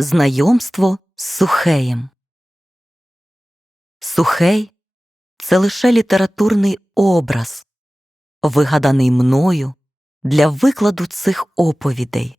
Знайомство з Сухеєм. Сухей це лише літературний образ, вигаданий мною для викладу цих оповідей.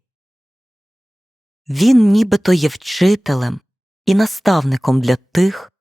Він нібито є вчителем і наставником для тих,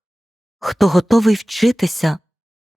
хто готовий вчитися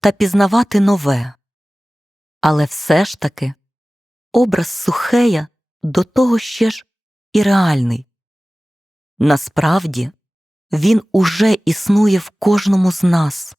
та пізнавати нове. Але все ж таки образ Сухея до того ще ж і реальний. Насправді він уже існує в кожному з нас.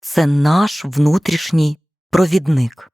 Це наш внутрішній провідник.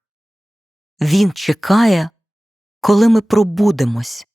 Він чекає, коли ми пробудемось.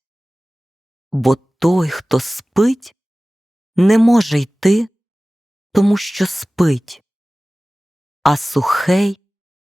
Бо той, хто спить, не може йти, тому що спить, а сухий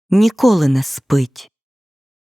ніколи не спить.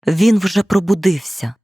Він вже пробудився.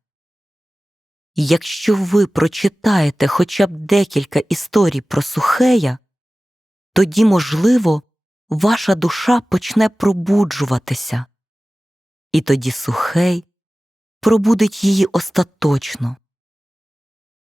Якщо ви прочитаєте хоча б декілька історій про Сухея, тоді, можливо, ваша душа почне пробуджуватися, і тоді Сухей пробудить її остаточно.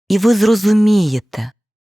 І ви зрозумієте,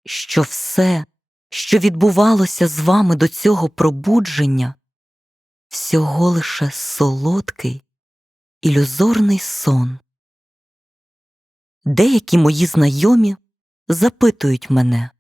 що все, що відбувалося з вами до цього пробудження, всього лише солодкий, ілюзорний сон. Деякі мої знайомі запитують мене,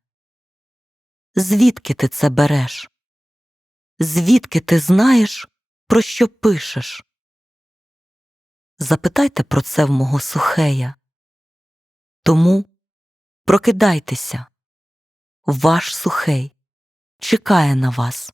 звідки ти це береш? Звідки ти знаєш, про що пишеш? Запитайте про це в мого сухея. Тому прокидайтеся, ваш сухей чекає на вас.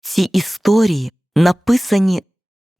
Ці історії написані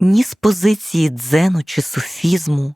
ні з позиції дзену чи суфізму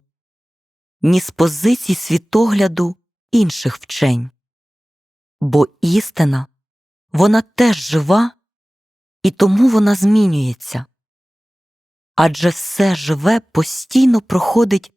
ні з позицій світогляду інших вчень. Бо істина вона теж жива, і тому вона змінюється. Адже все живе постійно проходить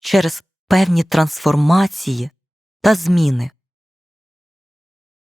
через певні трансформації та зміни.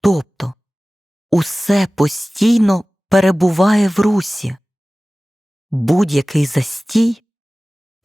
Тобто усе постійно перебуває в русі, будь-який застій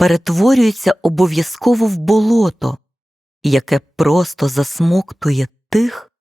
перетворюється обов'язково в болото, яке просто засмоктує тих,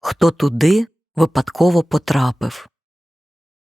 хто туди випадково потрапив.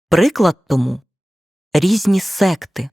Приклад тому різні секти,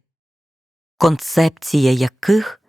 концепція яких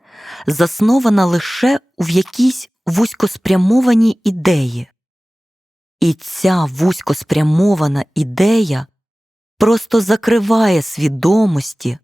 заснована лише в якійсь вузькоспрямованій ідеї. І ця вузькоспрямована ідея просто закриває свідомості